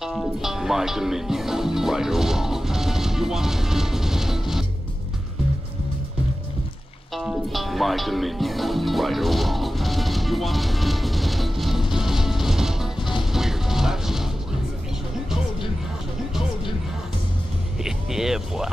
My dominion, right or wrong. You want My dominion, right or wrong. you want Weird. That's Who told you? Who told you? yeah, boy.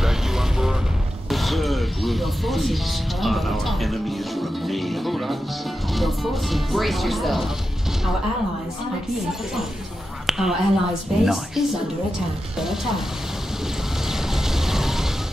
That you Emperor? Zerg Your will forces feast are on under our attack. enemy's remains. Your forces. Brace yourself. Our allies are being attacked. Our allies' base nice. is under attack. They're.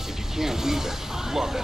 If you can't leave it, love it.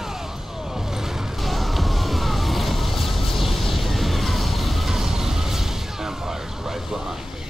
Empire's right behind me.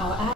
Our